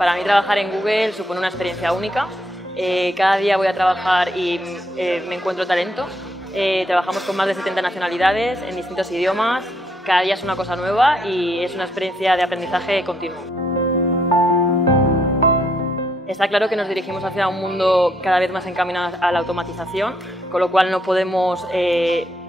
Para mí trabajar en Google supone una experiencia única. Eh, cada día voy a trabajar y eh, me encuentro talento. Eh, trabajamos con más de 70 nacionalidades en distintos idiomas. Cada día es una cosa nueva y es una experiencia de aprendizaje continuo. Está claro que nos dirigimos hacia un mundo cada vez más encaminado a la automatización, con lo cual no podemos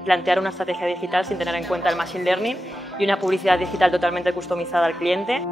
plantear una estrategia digital sin tener en cuenta el machine learning y una publicidad digital totalmente customizada al cliente.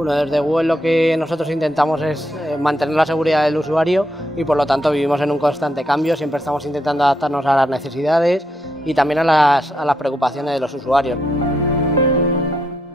Bueno, desde Google lo que nosotros intentamos es eh, mantener la seguridad del usuario y por lo tanto vivimos en un constante cambio, siempre estamos intentando adaptarnos a las necesidades y también a las, preocupaciones de los usuarios.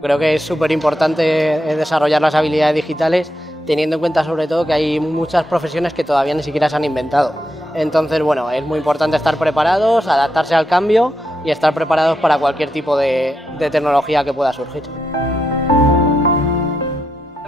Creo que es súper importante eh, desarrollar las habilidades digitales teniendo en cuenta sobre todo que hay muchas profesiones que todavía ni siquiera se han inventado. Entonces, bueno, es muy importante estar preparados, adaptarse al cambio y estar preparados para cualquier tipo de, tecnología que pueda surgir.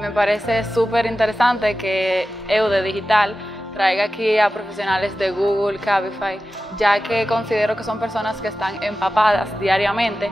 Me parece súper interesante que EUDE Digital traiga aquí a profesionales de Google, Cabify, ya que considero que son personas que están empapadas diariamente,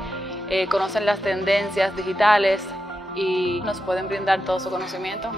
eh, conocen las tendencias digitales y nos pueden brindar todo su conocimiento.